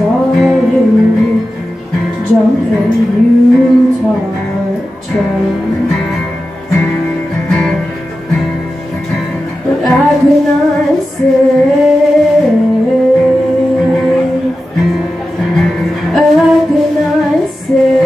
you jumping Utah train. But I could not say, I could not say.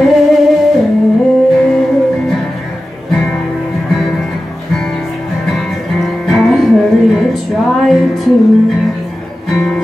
I heard you try to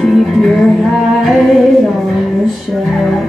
keep your head on the shelf.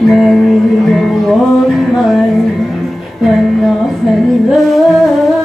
Marry a woman, run off and love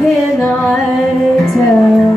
no, I tell.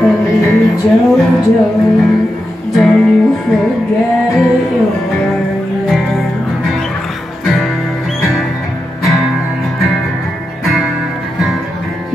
Hey Jojo, don't you forget your name.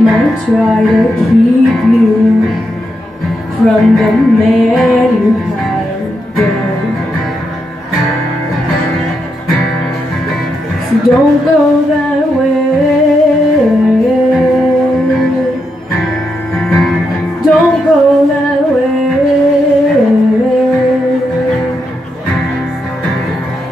Might try to keep from the man you been. So don't go that way. Don't go that way.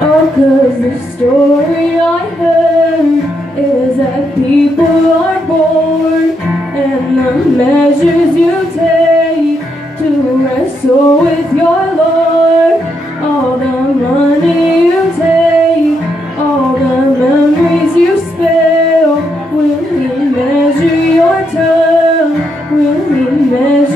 Oh, cause the story I heard is that people are born and the measures you take wrestle with your Lord.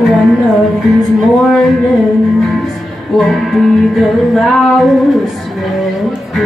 One of these mornings won't be the loudest you.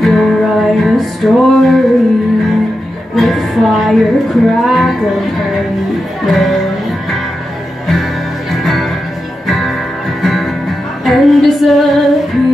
You'll write a story with firecracker paper and disappear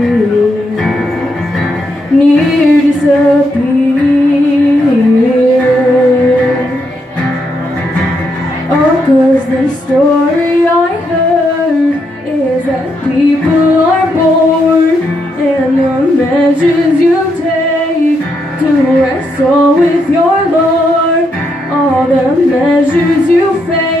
measures you take to wrestle with your Lord. All the measures you fake,